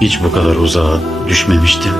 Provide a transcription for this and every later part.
Hiç bu kadar uzağa düşmemiştim.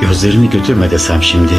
Gözlerini götürme desem şimdi.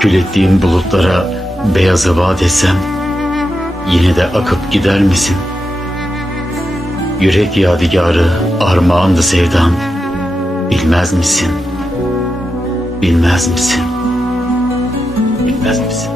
Kül ettiğim bulutlara beyazı vaat etsem. Yine de akıp gider misin? Yürek yadigarı armağandı sevdam. Bilmez misin? Bilmez misin? Bilmez misin?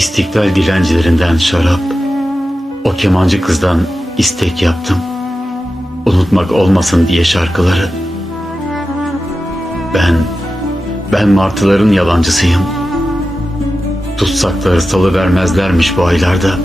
İstiklal dilencilerinden şarap, o kemancı kızdan istek yaptım. Unutmak olmasın diye şarkıları. Ben, ben martıların yalancısıyım. Tutsakları salı vermezlermiş bu aylarda.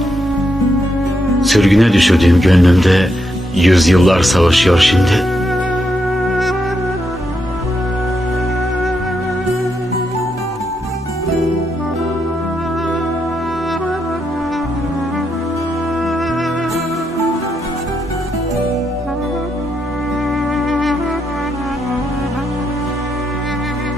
Sürgüne düşürdüğüm gönlümde yüzyıllar savaşıyor şimdi.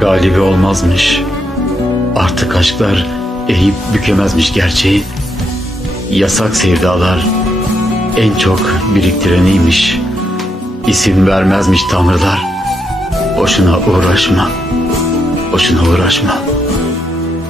Galibi olmazmış. Artık aşklar eğip bükemezmiş gerçeği. Yasak sevdalar en çok biriktireniymiş. İsim vermezmiş tanrılar. Boşuna uğraşma. Boşuna uğraşma.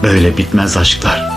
Böyle bitmez aşklar.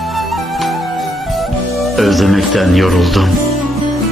Özlemekten yoruldum.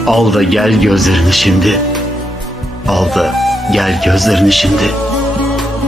Al da gel gözlerini şimdi. Al da gel gözlerini şimdi.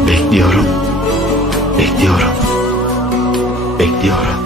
Bekliyorum. Bekliyorum. Bekliyorum.